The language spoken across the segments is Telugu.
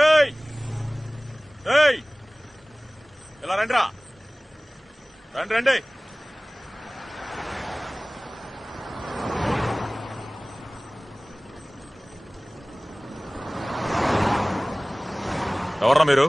ఏయ్! ఏయ్! ఇలా రండిరా రండి రండి. ఎవర్రా మీరు?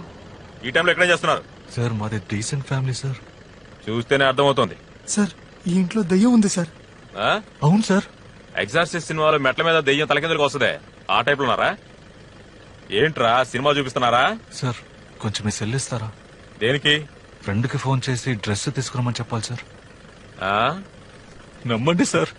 ఈ టైంలో ఎక్కడేం చేస్తున్నారు? సార్ మాది డీసెంట్ ఫ్యామిలీ సార్. చూస్తేనే అర్థమవుతోంది. సార్ ఈ ఇంట్లో దయ్యం ఉంది సార్. ఆ? అవును సార్. ఎగ్జార్సిస్ సినిమాలో మెట్ల మీద దెయ్యం తలకిందులకు వస్తుందే. ఆ టైప్లో ఉన్నారా? ఏంట్రా సినిమా చూపిస్తున్నారా? సార్ కొంచెం మీ సెల్ ఇస్తారా? దేనికి? ఫ్రెండ్కి ఫోన్ చేసి డ్రెస్ తీసుకురమ్మని చెప్పాలి సార్. ఆ? నమ్మండి సార్.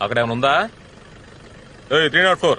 అక్కడ ఏమైనా ఉందా? త్రీ నాట్ ఫోర్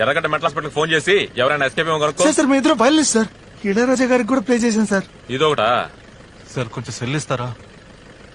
ఎర్రగడ్డ మెట్ల హాస్పిటల్ ఫోన్ చేసి ఎవరైనా ఎస్కేప్ కనుక్కో. సార్ సార్ మీ ఇద్దరు వైలెన్స్ సార్. ఇళయరాజా గారికి కూడా ప్లే చేశాను సార్. ఇదొకటా? సార్ కొంచెం సెల్ ఇస్తారా?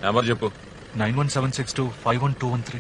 నెంబర్ చెప్పు. Nine one seven six two five one two one three.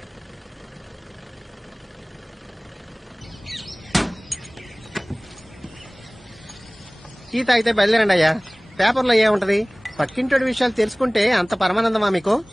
Tea తాగితే బయలుదేరండి అయ్యా. పేపర్లో ఏముంటది? పక్కింటోడి విషయాలు తెలుసుకుంటే అంత పరమానందమా మీకు?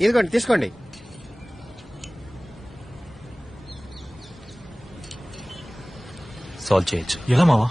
ఇదిగోండి తీసుకోండి. సాల్వ్ చేయొచ్చు. ఎలా మావా?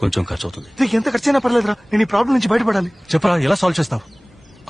కొంచెం ఖర్చు అవుతుంది నీకు ఎంత ఖర్చైనా పర్లేదురా. నేను ఈ ప్రాబ్లం నుంచి బయటపడాలి. చెప్పరా ఎలా సాల్వ్ చేస్తావు?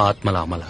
ఆత్మల అమల.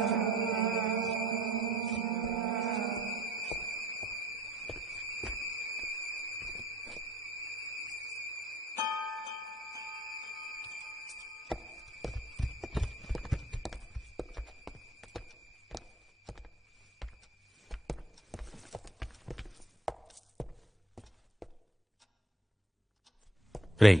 రేయ్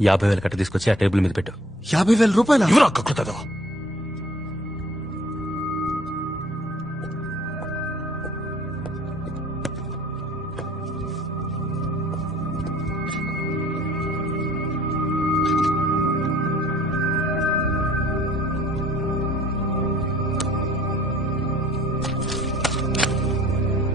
యాభై వేల కట్ట తీసుకొచ్చి ఆ టేబుల్ మీద పెట్టు. యాభై వేల రూపాయల? ఎవరా కక్కుతుందో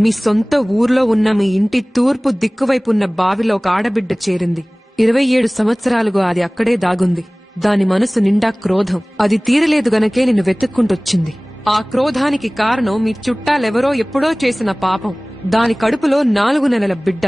మీ సొంత ఊర్లో ఉన్న మీ ఇంటి తూర్పు దిక్కువైపు ఉన్న బావిలో ఒక ఆడబిడ్డ చేరింది. ఇరవై ఏడు సంవత్సరాలుగా అది అక్కడే దాగుంది. దాని మనసు నిండా క్రోధం. అది తీరలేదు గనకే నిన్ను వెతుక్కుంటొచ్చింది. ఆ క్రోధానికి కారణం మీ చుట్టాలెవరో ఎప్పుడో చేసిన పాపం. దాని కడుపులో నాలుగు నెలల బిడ్డ.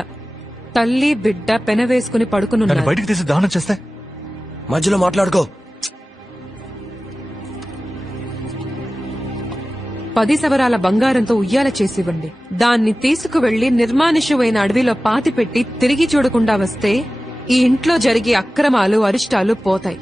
తల్లి బిడ్డ పెనవేసుకుని పడుకునున్నారు బయటికి తీసి దానం చేస్తే? మధ్యలో మాట్లాడుకో. పది సవరాల బంగారంతో ఉయ్యాల చేసివ్వండి. దాన్ని తీసుకువెళ్ళి నిర్మానుష్యమైన అడవిలో పాతిపెట్టి తిరిగి చూడకుండా వస్తే ఈ ఇంట్లో జరిగే అక్రమాలు అరిష్టాలు పోతాయి.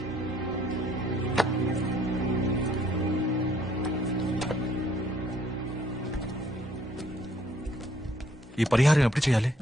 ఈ పరిహారం ఎప్పుడు చేయాలి?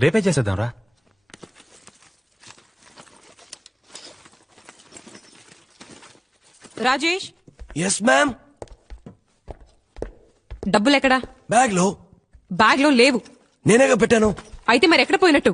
రేపే చేసేద్దాం రా. రాజేష్? ఎస్ మ్యామ్ డబ్బులెక్కడా? బ్యాగ్లో బ్యాగ్లో లేవు. నేనేగా పెట్టాను? అయితే మరి ఎక్కడ పోయినట్టు?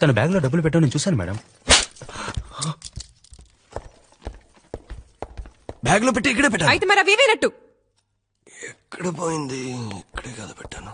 తన బ్యాగ్లో డబ్బులు పెట్టావు నేను చూశాను మేడం. బ్యాగ్లో పెట్టి ఇక్కడే పెట్టాను. అయితే మరి అవి వేనట్టు ఎక్కడ పోయింది? ఇక్కడే కదా పెట్టాను.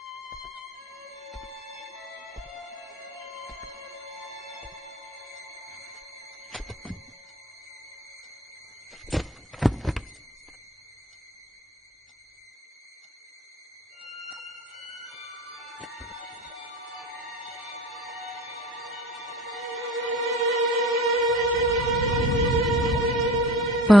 పా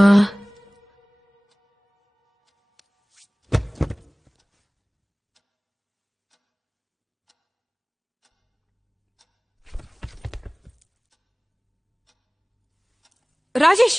Rajesh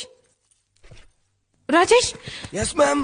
Rajesh yes ma'am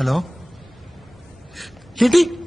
hello? ఏంటి?